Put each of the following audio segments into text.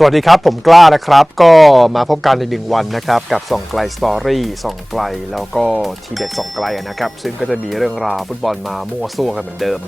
สวัสดีครับ ผมกล้านะครับ ก็มาพบกันในหนึ่งวันนะครับ กับส่องไกลสตอรี่ส่องไกล แล้วก็ทีเด็ดส่องไกลนะครับ ซึ่งก็จะมีเรื่องราวฟุตบอลมามั่วซั่วกันเหมือนเดิม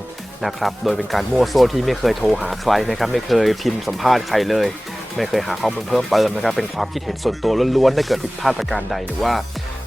นะครับ โดยเป็นการมั่วซั่วที่ไม่เคยโทรหาใครนะครับ ไม่เคยพิมพ์สัมภาษณ์ใครเลย ไม่เคยหาข้อมูลเพิ่มเติมนะครับ เป็นความคิดเห็นส่วนตัวล้วนๆถ้าเกิดผิดพลาดประการใดหรือว่า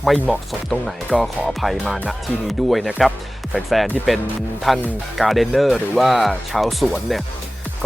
ไม่เหมาะสมตรงไหนก็ขออภัยมาณที่นี้ด้วยนะครับ แฟนๆที่เป็นท่านการ์เดนเนอร์หรือว่าชาวสวนเนี่ย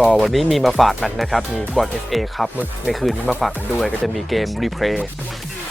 ก็วันนี้มีมาฝากกันนะครับ มีบอล FA ครับเมื่อในคืนนี้มาฝากกันด้วย ก็จะมีเกมรีเพลย์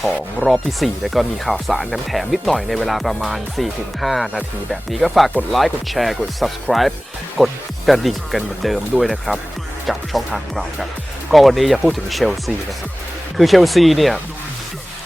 ของรอบที่ 4 แล้วก็มีข่าวสารน้ำแถมนิดหน่อยในเวลาประมาณ 4-5 นาทีแบบนี้ก็ฝากกดไลค์ กดแชร์ กด subscribe กดกระดิ่งกันเหมือนเดิมด้วยนะครับ กับช่องทางของเราครับ ก็วันนี้จะพูดถึงเชลซีนะครับ คือเชลซีเนี่ย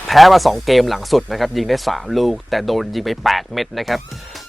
แพ้มา 2 เกมหลังสุดนะครับ ยิงได้ 3 ลูก แต่โดนยิงไป 8 เม็ดนะครับ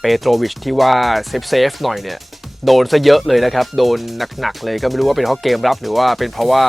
เปโตรวิชที่ว่าเซฟเซฟหน่อยเนี่ย โดนซะเยอะเลยนะครับ โดนหนักๆเลยก็ไม่รู้ว่าเป็นเพราะเกมรับหรือว่าเป็นเพราะว่า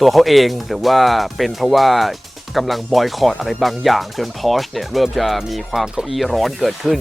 ตัวเขาเองหรือว่าเป็นเพราะว่ากำลังบอยคอรดอะไรบางอย่างจนพอชเนี่ยเริ่มจะมีความเก้าอี้ร้อนเกิดขึ้น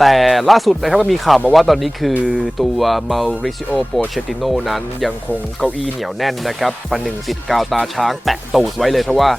แต่ล่าสุดนะครับก็มีข่าวมาว่าตอนนี้คือตัวมาริซิโอโปเชติโนนั้นยังคงเก้าอี้เหนียวแน่นนะครับประหนึ่งติดกาวตาช้างแตะตูดไว้เลยเพราะว่า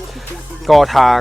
ก็ทาง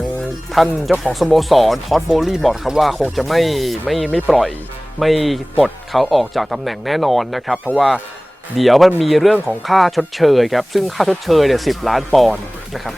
ท่านเจ้าของสโมสรทอดโบลี่บอกครับว่าคงจะไม่ไม่ไม่ปล่อย ไม่ปลดเขาออกจากตำแหน่งแน่นอนนะครับ เพราะว่าเดี๋ยวมันมีเรื่องของค่าชดเชยครับ ซึ่งค่าชดเชยเนี่ยสิล้านปอนด์นะครับ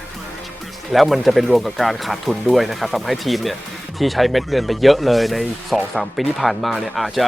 แล้วมันจะเป็นรวมกับการขาดทุนด้วยนะครับทำให้ทีมเนี่ยที่ใช้เม็ดเงินไปเยอะเลยใน 2-3 ปีที่ผ่านมาเนี่ยอาจจะ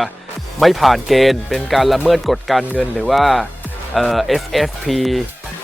ไม่ผ่านเกณฑ์ เป็นการละเมิดกฎการเงินหรือว่าเอ่อ FFP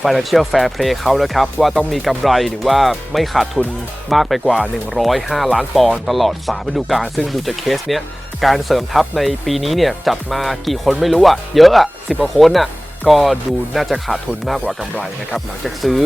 Financial Fair Play เขานะครับ ว่าต้องมีกำไรหรือว่าไม่ขาดทุนมากไปกว่า 105 ล้านปอนด์ตลอด3ฤดูกาลซึ่งดูจากเคสเนี้ย การเสริมทัพในปีนี้เนี่ยจัดมากี่คนไม่รู้อะเยอะอะ10กว่าคนอะก็ดูน่าจะขาดทุนมากกว่ากำไรนะครับหลังจากซื้อ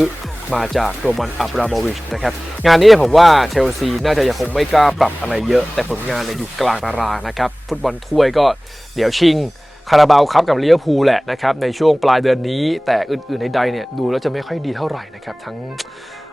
มาจากโรมันอับราโมวิชนะครับงานนี้ผมว่าเชลซีน่าจะยังคงไม่กล้าปรับอะไรเยอะ แต่ผลงานเนี่ยอยู่กลางตารางนะครับฟุตบอลถ้วยก็เดี๋ยวชิงคาราบาวครับกับเลิเวอร์พูลแหละนะครับในช่วงปลายเดือนนี้ แต่อื่นๆในใดเนี่ยดูแล้วจะไม่ค่อยดีเท่าไหร่นะครับทั้ง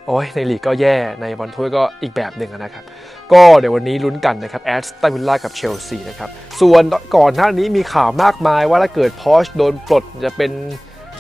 โอ้ยในลีกก็แย่ในบอลถ้วยก็อีกแบบหนึ่งนะครับ ก็เดี๋ยววันนี้ลุ้นกันนะครับแอสตันวิลล่ากับเชลซีนะครับ ส่วนก่อนหน้านี้มีข่าวมากมายว่าถ้าเกิดพอชโดนปลดจะเป็น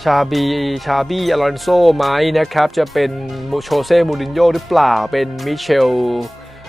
ชาบี ชาบีอลอนโซไหมนะครับ จะเป็นโมโชเซ่ มูรินโญ่หรือเปล่า เป็นมิเชล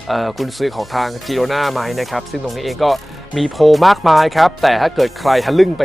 เอ่อกุนซือของทางจิโรนาไหมนะครับ ซึ่งตรงนี้เองก็มีโพลมากมายครับ แต่ถ้าเกิดใครทะลึ่งไป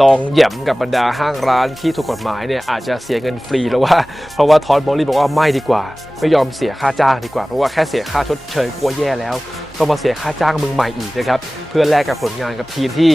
ลองแหย่มกับบรรดาห้างร้านที่ถูกกฎหมายเนี่ยอาจจะเสียเงินฟรีแล้วว่า เพราะว่าทอดบอลลี่บอกว่าไม่ดีกว่า ไม่ยอมเสียค่าจ้างดีกว่า เพราะว่าแค่เสียค่าชดเชยกลัวแย่แล้วต้องมาเสียค่าจ้างมึงใหม่อีกนะครับเพื่อแลกกับผลงานกับทีมที่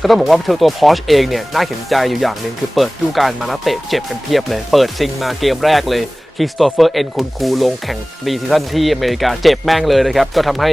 ก็ต้องบอกว่าเธอตัวพอชเองเนี่ยน่าเห็นใจอยู่อย่างหนึ่งคือเปิดดูกาลมานักเตะเจ็บกันเพียบเลย เปิดซิงมาเกมแรกเลยคริสโตเฟอร์เอ็นคุณคูลงแข่งรีซีซั่นที่อเมริกาเจ็บแม่งเลยนะครับก็ทำให้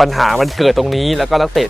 ปัญหามันเกิดตรงนี้แล้วก็นักเตะ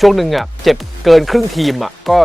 ช่วงหนึ่งอะเจ็บเกินครึ่งทีมอะก็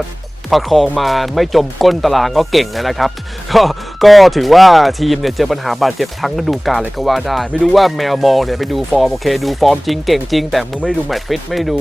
ประคองมาไม่จมก้นตารางก็เก่งนะครับ ก็ก็ถือว่าทีมเนี่ยเจอปัญหาบาดเจ็บทั้งฤดูกาลเลยก็ว่าได้ ไม่รู้ว่าแมวมองเนี่ยไปดูฟอร์มโอเค ดูฟอร์มจริงเก่งจริง แต่มึงไม่ดูแมตช์ฟิตไม่ดู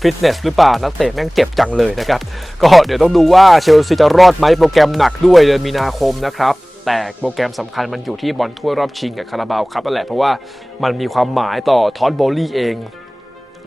ฟิตเนสหรือเปล่านักเตะแม่งเจ็บจังเลยนะครับ ก็เดี๋ยวต้องดูว่าเชลซีจะรอดไหมโปรแกรมหนักด้วยเดือนมีนาคมนะครับแต่โปรแกรมสำคัญมันอยู่ที่บอลถ้วยรอบชิงกับคาราบาวครับนั่นแหละเพราะว่ามันมีความหมายต่อทอตโบลี่เอง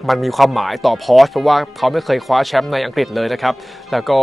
มันมีความหมายต่อพอชเพราะว่าเขาไม่เคยคว้าแชมป์ในอังกฤษเลยนะครับ แล้วก็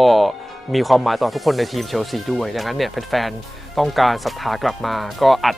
มีความหมายต่อทุกคนในทีมเชลซีด้วย ดังนั้นเนี่ยแฟนๆต้องการศรัทธากลับมาก็อัด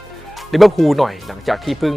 ลิเวอร์พูลหน่อยหลังจากที่เพิ่ง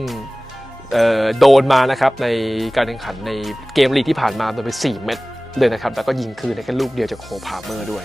โดนมานะครับในการแข่งขันในเกมลีกที่ผ่านมาโดนไป 4 เม็ด เลยนะครับ แล้วก็ยิงคืนในแค่ลูกเดียวจากโคพาเมอร์ด้วย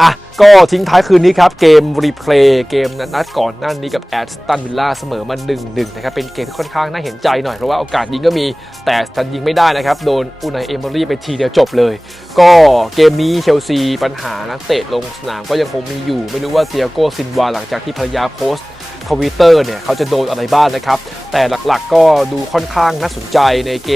อะ ก็ทิ้งท้ายคืนนี้ครับ เกมรีเพลย์เกมนัดก่อนหนั่นนี้กับแอสตันวิลล่าเสมอมา1นหนึ่งนะครับ เป็นเกมที่ค่อนข้างน่าเห็นใจหน่อย เพราะว่าโอกาสยิงก็มีแต่ทันยิงไม่ได้นะครับ โดนอูนายเอเมอรี่ไปทีเดียวจบเลย ก็เกมนี้เชลซีปัญหานักเตะลงสนามก็ยังคงมีอยู่ ไม่รู้ว่าเตียโกซินวาหลังจากที่ภรรยาโพสต์ทวิตเตอร์เนี่ยเขาจะโดนอะไรบ้างนะครับ แต่หลักๆก็ดูค่อนข้างน่าสนใจในเก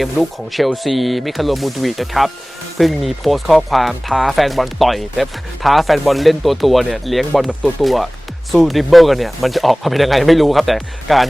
มลุกของเชลซีมิคาโลมูดวิกนะครับเพิ่งมีโพสต์ข้อความท้าแฟนบอลต่อยแต่ท้าแฟนบอลเล่นตัวตัวๆเนี่ยเลี้ยงบอลแบบตัวตัวๆสู้ดริบเบิลกันเนี่ยมันจะออกมาเป็นยังไงไม่รู้ครับ แต่การ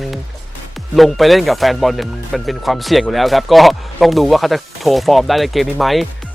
ลงไปเล่นกับแฟนบอลเนี่ยมันเป็นความเสี่ยงอยู่แล้วครับ ก็ต้องดูว่าเขาจะโชว์ฟอร์มได้ในเกมนี้ไหม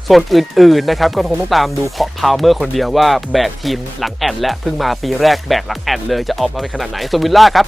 ส่วนอื่นๆนะครับก็คงต้องตามดูเพราะพาวเมอร์คนเดียวว่าแบกทีมหลังแอนและเพิ่งมาปีแรกแบกหลังแอนเลยจะออกมาเป็นขนาดไหนส่วนวิลล่าครับ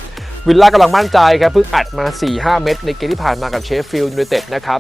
วิลล่ากำลังมั่นใจครับเพิ่งอัดมา 4-5 เม็ดในเกมที่ผ่านมากับเชฟฟิลด์ยูไนเต็ดนะครับ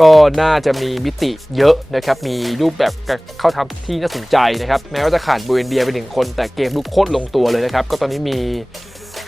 ก็น่าจะมีมิติเยอะนะครับ มีรูปแบบเข้าทำที่น่าสนใจนะครับ แม้ว่าจะขาดบูเอนเดียไปหนึ่งคน แต่เกมลุกโคตรลงตัวเลยนะครับ ก็ตอนนี้มี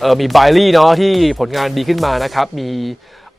เออมีไบลี่เนาะที่ผลงานดีขึ้นมานะครับ มี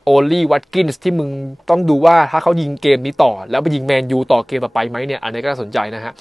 โอลลี่วัตกินส์ที่มึงต้องดูว่าถ้าเขายิงเกมนี้ต่อ แล้วไปยิงแมนยูต่อเกมต่อไปไหมเนี่ย อันนี้ก็น่าสนใจนะฮะ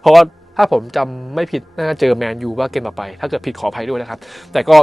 เพราะว่าถ้าผมจำไม่ผิดน่าจะเจอแมนยูว่าเกมต่อไป ถ้าเกิดผิดขออภัยด้วยนะครับ แต่ก็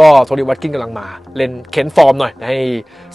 ก็โทนี่วัตกินกำลังมา เล่นเค้นฟอร์มหน่อย ให้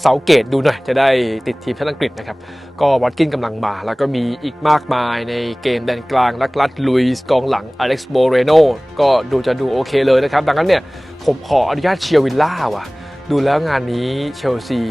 เซาเกตดูหน่อย จะได้ติดทีมชาติอังกฤษนะครับ ก็วัตกินกำลังมา แล้วก็มีอีกมากมายในเกมแดนกลางลักลัดลุยส์กองหลังอเล็กซ์โบเรโนก็ดูจะดูโอเคเลยนะครับ ดังนั้นเนี่ยผมขออนุญาตเชียร์วิลล่าว่ะ ดูแล้วงานนี้เชลซี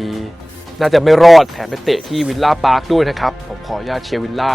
น่าจะไม่รอดแถมไปเตะที่วิลล่าพาร์คด้วยนะครับผมขออนุญาตเชียร์วิลล่า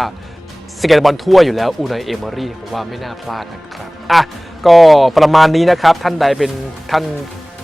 สเก็ตบอลทั่วอยู่แล้วอูนายเอเมอรี่ผมว่าไม่น่าพลาดนะครับอะก็ประมาณนี้นะครับ ท่านใดเป็นท่าน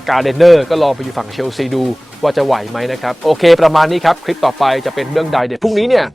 การเดนเนอร์ก็ลองไปอยู่ฝั่งเชลซีดูว่าจะไหวไหมนะครับ โอเคประมาณนี้ครับ คลิปต่อไปจะเป็นเรื่องใดเดี๋ยวพรุ่งนี้เนี่ย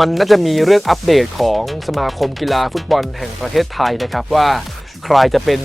มันน่าจะมีเรื่องอัปเดตของสมาคมกีฬาฟุตบอลแห่งประเทศไทยนะครับว่าใครจะเป็น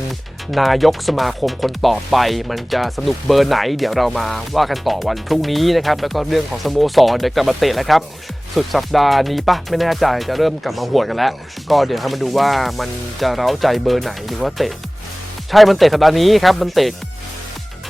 นายกสมาคมคนต่อไป มันจะสนุกเบอร์ไหน เดี๋ยวเรามาว่ากันต่อวันพรุ่งนี้นะครับแล้วก็เรื่องของสโมสรเดี๋ยวกลับมาเตะแล้วครับสุดสัปดาห์นี้ปะไม่แน่ใจจะเริ่มกลับมาหวดกันแล้ว ก็เดี๋ยวให้มาดูว่ามันจะเร้าใจเบอร์ไหนหรือว่าเตะ ใช่มันเตะสัปดาห์นี้ครับมันเตะ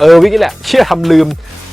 เออวิกนี่แหละเชื่อทำลืม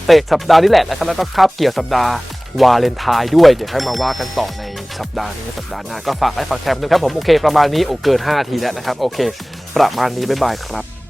เตะสัปดาห์นี้แหละแล้วก็แล้วก็คาบเกี่ยวสัปดาห์วาเลนไทน์ด้วย เดี๋ยวให้มาว่ากันต่อในสัปดาห์นี้สัปดาห์หน้าก็ฝากไลค์ฝากแชร์ด้วยครับผมโอเคประมาณนี้โอ้เกิน5ทีแล้วนะครับโอเค ประมาณนี้บ๊ายบายครับ